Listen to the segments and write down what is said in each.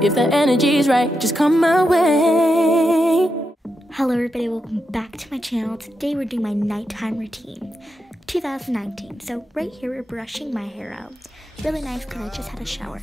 If the energy's right, just come my way. Hello everybody, welcome back to my channel. Today we're doing my nighttime routine. 2019. So right here we're brushing my hair out. Really nice because I just had a shower.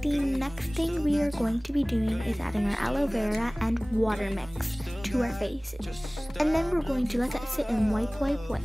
The next thing we are going to be doing is adding our aloe vera and water mix to our faces. And then we're going to let that sit and wipe, wipe, wipe.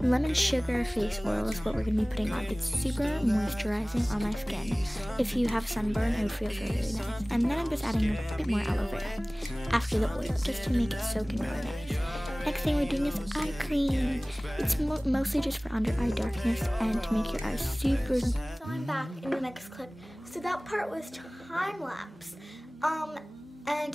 Lemon sugar face oil is what we're going to be putting on. It's super moisturizing on my skin. If you have sunburn, it feels really, really nice. And then I'm just adding a bit more aloe vera after the oil, just to make it soak in really nice. Next thing we're doing is eye cream. It's mo mostly just for under eye darkness and to make your eyes super. So I'm back in the next clip. So that part was time lapse. Um, and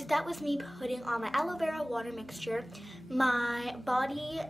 that was me putting on my aloe vera water mixture, my body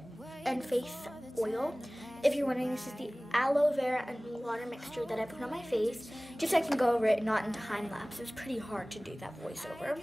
and face oil. If you're wondering, this is the aloe vera and water mixture that I put on my face, just so I can go over it not in time lapse. It's pretty hard to do that voiceover.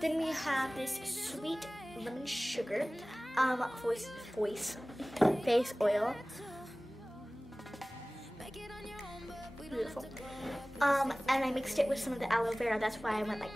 Then we have this sweet lemon sugar um, voice, voice, face oil. Beautiful. Um, and I mixed it with some of the aloe vera. That's why I went like,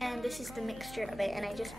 and this is the mixture of it. And I just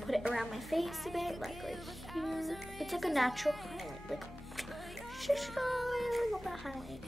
put it around my face a bit, like right here. It's like a natural highlight, like bit highlight.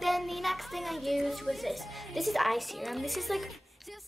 Then the next thing I used was this. This is eye serum. This is like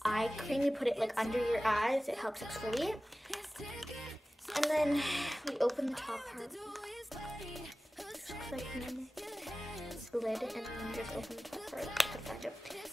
eye cream. You put it like under your eyes. It helps exfoliate. And then we open the top part. Like lid and then just open the top part.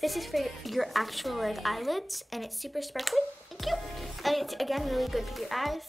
This is for your actual like eyelids and it's super sparkly and cute. And it's again really good for your eyes.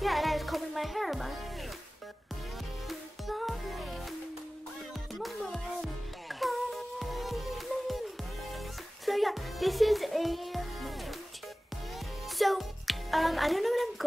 Yeah, and I was combing my hair but So yeah, this is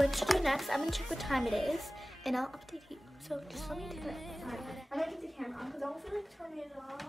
what to do next. I'm gonna check what time it is and I'll update you. So just let me do it. Alright, I'm gonna get the camera on because I don't feel like turning it off.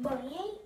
Bunny.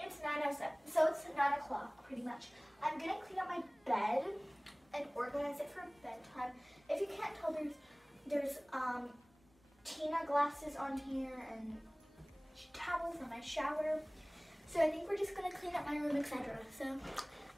It's 907, so it's 9 o'clock pretty much. I'm gonna clean up my bed and organize it for bedtime. If you can't tell, there's there's um Tina glasses on here and towels in my shower. So I think we're just gonna clean up my room, etc. So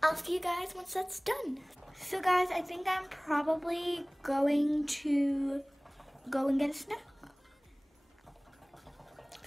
I'll see you guys once that's done. So guys, I think I'm probably going to go and get a snack.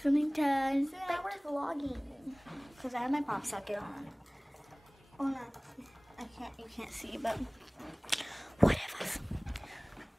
Something to so now we're vlogging. Because I have my pop socket on. Oh no. I can't you can't see, but whatever.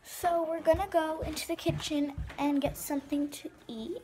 So we're gonna go into the kitchen and get something to eat.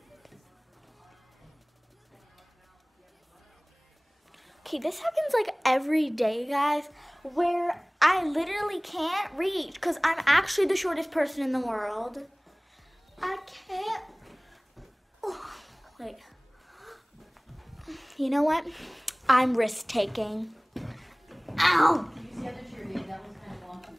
Okay, this happens like every day, guys, where I literally can't reach because I'm actually the shortest person in the world. I can't. Oh, wait. You know what? I'm risk taking. Ow!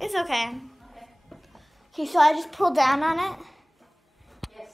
It's okay. Okay, so I just pull down on it? Yes.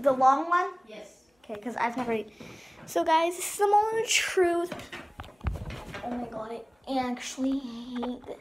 The long one? Yes. Okay, because I've never. So guys, this is the moment of truth. Oh my god, I actually hate it.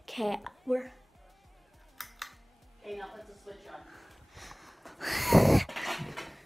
Okay, we're... Okay, now put the switch on.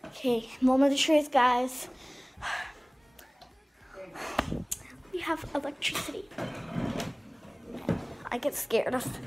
Okay, moment of truth, guys. We have electricity. I get scared of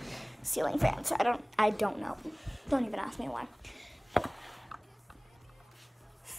ceiling fans. I don't, I don't know. Don't even ask me why.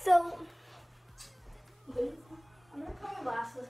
So,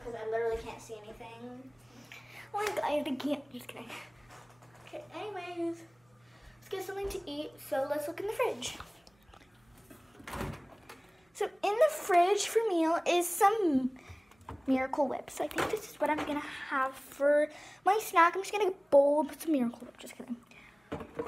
because I literally can't see anything. Oh my I can't. Just kidding. Okay, anyways, let's get something to eat. So let's look in the fridge. So in the fridge for meal is some Miracle Whip. So I think this is what I'm gonna have for my snack. I'm just gonna get a bowl put some Miracle Whip. Just kidding.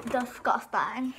Disgusting.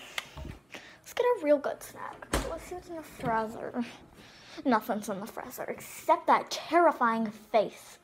Let's get a real good snack. So let's see what's in the freezer. Nothing's in the freezer except that terrifying face.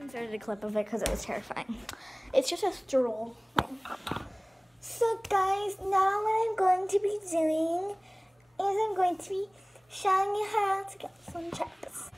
Inserted a clip of it because it was terrifying. It's just a stroll. So guys, now what I'm going to be doing is I'm going to be showing you how to get some chips.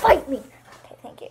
Fight me! Okay, thank you.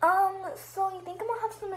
Um, so you think I'm gonna have some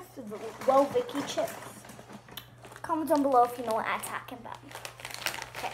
Well Vicky chips? Comment down below if you know what I'm talking about. Okay.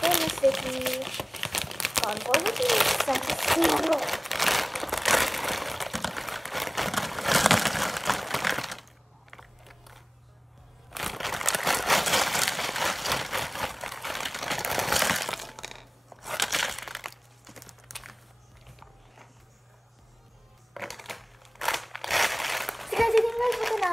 Hey, Miss Vickie. What would you such a scandal?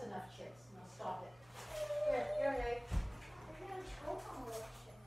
That's enough chips. Now stop it. Here, here, here. I'm gonna choke on those chips.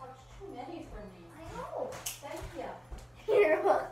Oh, it's too many for me. I know. Thank you. Here, look.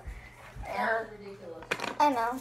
That's ridiculous. I know.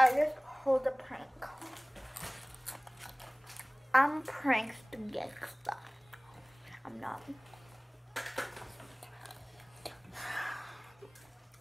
I just hold a prank. I'm prank the gangsta. I'm not.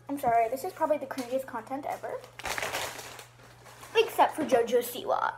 I'm sorry, this is probably the cringiest content ever. Except for JoJo Siwa.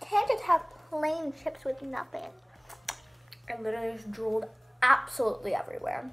Can't just have plain chips with nothing. I literally just drooled absolutely everywhere.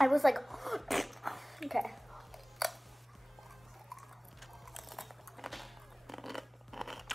I was like, okay.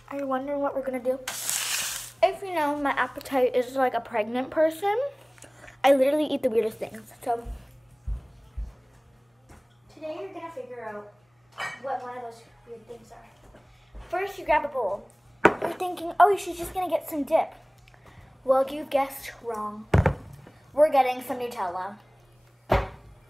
Are you wondering what we're gonna do? If you know, my appetite is like a pregnant person. I literally eat the weirdest things. So today you're gonna figure out what one of those weird things are. First, you grab a bowl. You're thinking, oh, she's just gonna get some dip. Well, you guessed wrong. We're getting some Nutella.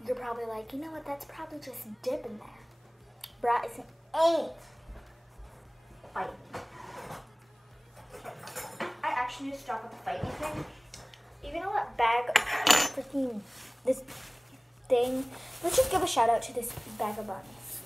You're probably like, you know what? That's probably just dip in there. is an ain't. Fight me. I actually need to stop with the fighting thing. Even though that bag of freaking this thing. Let's just give a shout out to this bag of buns.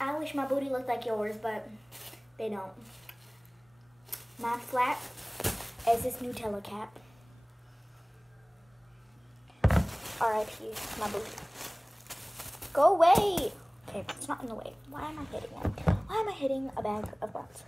I wish my booty looked like yours, but they don't. My flat is this Nutella cap. R.I.P. my booty. Go away! Okay, it's not in the way. Why am I hitting it? Why am I hitting a bag of buns?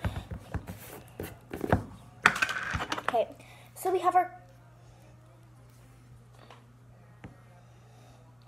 Okay, so we have our.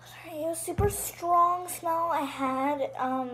Sorry, it was super strong smell. I had um.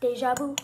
Deja vu.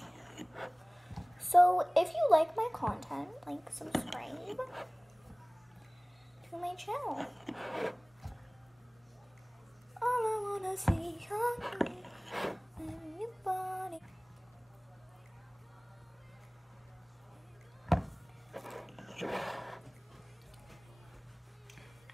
So if you like my content, like subscribe to my channel. All I wanna see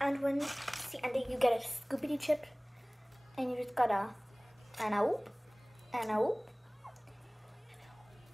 And when it's the ending, you get a scoopity chip, and you just gotta, and a whoop, and a whoop.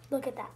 Look at that.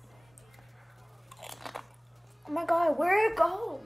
Oh my god, where'd it go?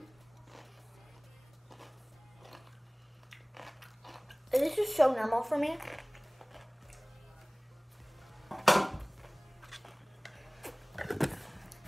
This is so normal for me.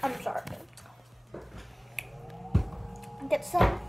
I'm sorry. Get some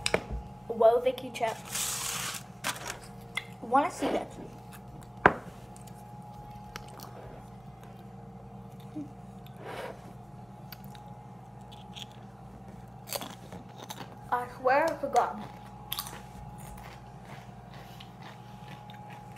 Whoa Vicky chips. Wanna see this? I swear I forgot.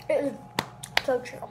It is so chill.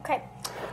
Okay.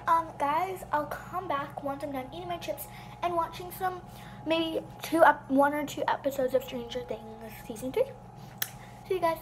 Um, guys, I'll come back once I'm done eating my chips and watching some, maybe two, up, one or two episodes of Stranger Things season three. See you guys.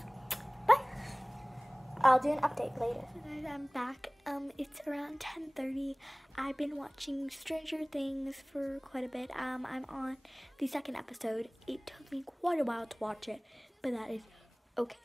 Bye. I'll do an update later. guys, I'm back. Um, it's around 10:30. I've been watching Stranger Things for quite a bit. Um, I'm on the second episode. It took me quite a while to watch it, but that is okay.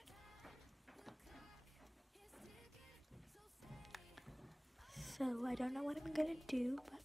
So I don't know what I'm gonna do, but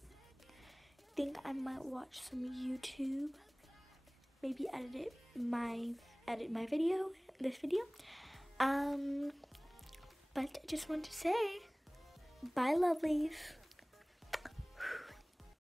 think I might watch some YouTube. Maybe edit my edit my video, this video. Um, but I just want to say, bye, lovelies.